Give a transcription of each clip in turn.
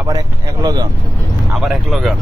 আবার এক এক আবার এক লগন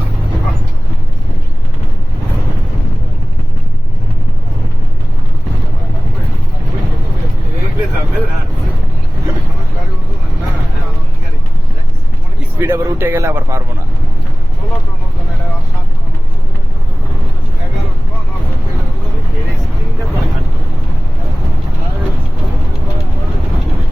স্পিড আবার উঠে গেলে আবার পারব না।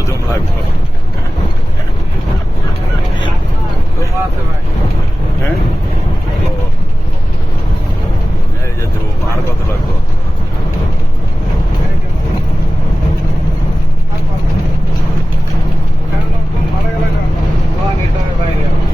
লন, কত জম লাগবে হ্যাঁ। এই যে জুম আর কত লাগবে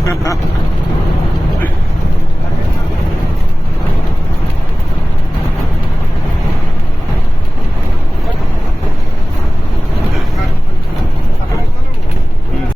ha ha. বাইরে